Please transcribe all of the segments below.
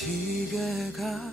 시계가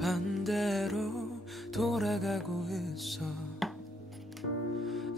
반대로 돌아가고 있어.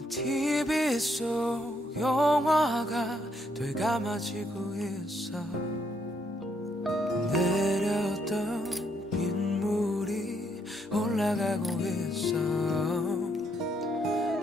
TV 속 영화가 되감아지고 있어. 내렸던 빗물이 올라가고 있어.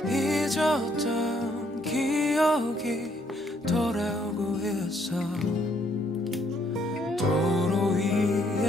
잊었던 기억이 돌아오고 있어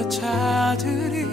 위에 차들이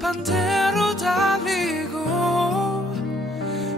반대로 달리고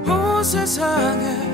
온 세상에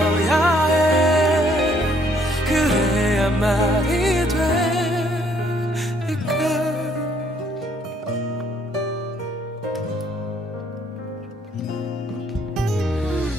있어야 해. 그래야 말이 되니까?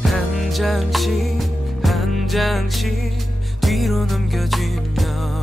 한 장씩 한 장씩 뒤로 넘겨지며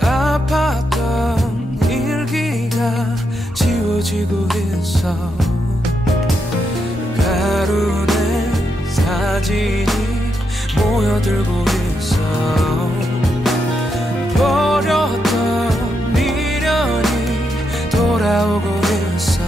아팠던 일기가 지워지고 있어. 가루 모여들고 있어. 버렸던 미련이 돌아오고 있어.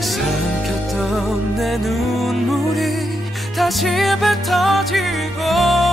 삼켰던 내 눈물이 다시 뱉어지고